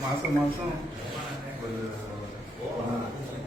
மாதம் மாதம் ஒரு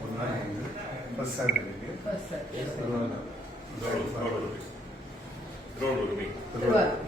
ஒன்றா பஸ் சார் பஸ் சார்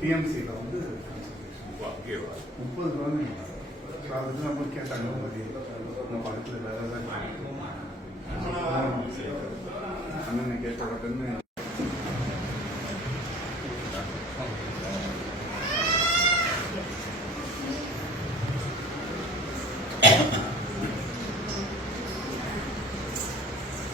டிஎம்சியில் வந்து முப்பது குழந்தைங்க அதுக்கு நம்ம கேட்டாங்க நம்ம பக்கத்தில் வேறு ஏதாவது அண்ணனை கேட்ட உடனே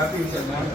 கார்த்திக் சார் நான்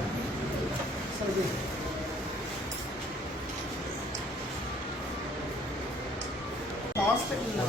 ஹாஸ்பிட்டலில்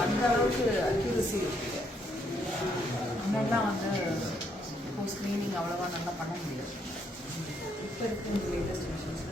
அந்த அளவுக்கு அக்யூரசி இருக்கு முன்னாடிலாம் வந்து இப்போ ஸ்க்ரீனிங் அவ்வளோவா நல்லா பண்ண முடியாது இப்போ லேட்டஸ்ட் மிஷின்ஸ்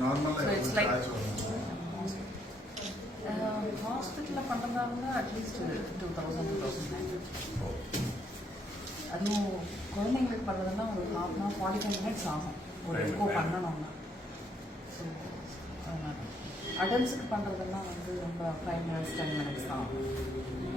நார்மலாக ஹாஸ்பிட்டலில் பண்ணுறதா இருந்தால் at least two thousand two thousand அதுவும் குழந்தைங்களுக்கு பண்ணுறதுன்னா ஒரு half an hour forty five minutes ஆகும். ஒரு எக்கோ பண்ணணும்னா. ஸோ அடல்ட்ஸுக்கு பண்ணுறதெல்லாம் வந்து ரொம்ப ஃபைவ் மினிட்ஸ் டென் மினிட்ஸ் தான்.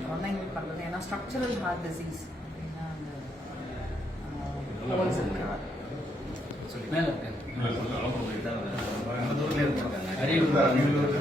குழந்தைங்களுக்கு பண்ணுறது ஏன்னா ஸ்ட்ரக்சரல் ஹார்ட் டிசீஸ் அப்படின்னா அந்த ஹோல்ஸ் மேல அரியலூர்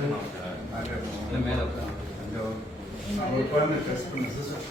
இல்ல, மேல. அவங்க குழந்தை டெஸ்ட் பண்ண சிஸ்டர்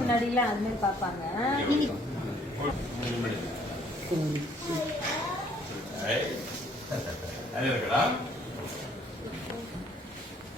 முன்னாடிலாம் அது மாதிரி பார்ப்பாங்க. அது இருக்குடா.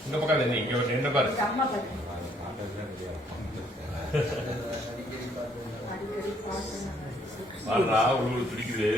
இந்த பக்கம் இங்க ஒரு நின்று பாரு. பாருடா உங்களுக்கு பிடிக்குது.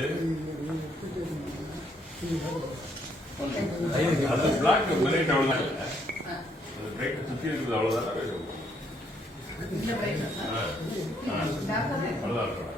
அது பிளாக் பிரேக் அவ்வளவுதான் இல்ல. அது பிரேக் சுத்தி இருக்குது டாக்டர் அவ்வளவுதான் இருக்கும்.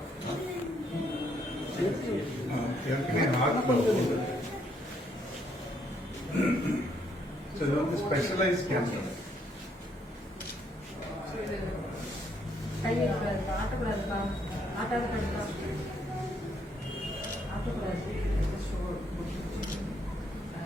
ஏற்கனவே ஹார்ட் ப்ராப்ளம் ஸோ இது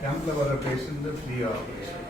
క్యాంప్లో వాళ్ళ patient free operation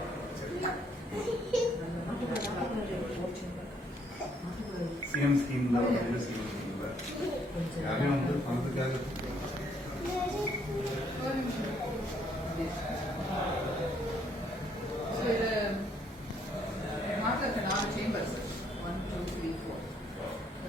CM scheme CM scheme యాభై వందలు పంత కాదు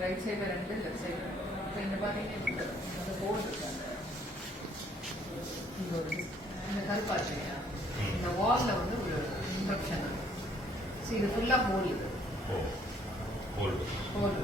ரைட் சைடில் ரெண்டு லெஃப்ட் சைடு இப்போ இந்த பார்த்தீங்கன்னா அந்த போர்டு இந்த ஒரு இந்த கருப்பாச்சு இந்த வாலில் வந்து ஒரு இன்ஃபெக்ஷன் ஸோ இது ஃபுல்லாக ஹோல் இது whole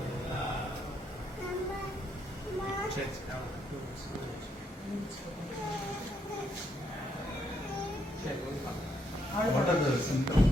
what are the symptom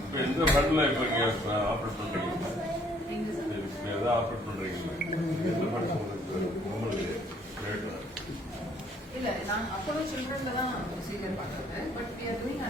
இப்போ இந்த பட்டில் இப்போ ஆப்ரேட் பண்றீங்க எதாவது ஆப்ரேட் பண்றீங்களா எந்த பட்டு உங்களுக்கு இல்லை நான் அப்போவே சில்ட்ரனில் தான் ப்ரொசீஜர் பண்ணுறது பட் கவர்மெண்ட்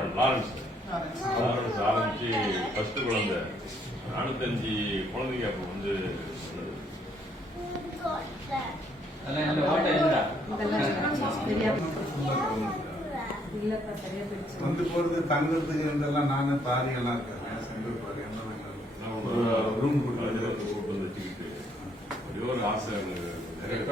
ஒரு லாரன்ஸ் லாரன்ஸ் லாரன்ஸ் ஆரம்பிச்சு ஃபர்ஸ்ட் குழந்தை நானூத்தஞ்சு குழந்தைங்க அப்போ வந்து வந்து போறது தங்குறதுக்கு இதெல்லாம் நானே பாரி எல்லாம் இருக்கேன். செங்கல் பாரி ரூம் வந்து வச்சுக்கிட்டு ஒரே ஒரு ஆசை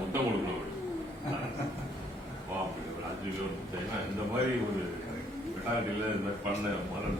முத்தம் கொடுக்கணும். வா அப்படி ஒரு அஞ்சு கிலோ முட்டை. ஏன்னா இந்த மாதிரி ஒரு வெட்டாட்டியில் இந்த மாதிரி பண்ண மரம்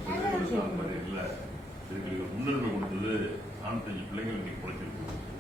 அந்த மாதிரி இல்லை. இதுக்கு ஒரு முன்னுரிமை கொடுத்தது நானூத்தஞ்சு பிள்ளைங்கள் இன்னைக்கு குறைச்சிருக்கு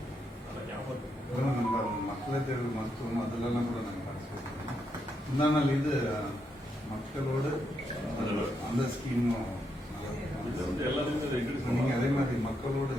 நம்ம மக்கள் தேர்வு மருத்துவம் அதுலலாம் கூட நாங்கள் பார்ட்டிசிபேட் முந்தா நாள் இது மக்களோடு. அந்த ஸ்கீமும் இதை வந்து எல்லாத்துக்குமே இதை introduce நீங்க பண்ணலாம். அதே மாதிரி மக்களோடு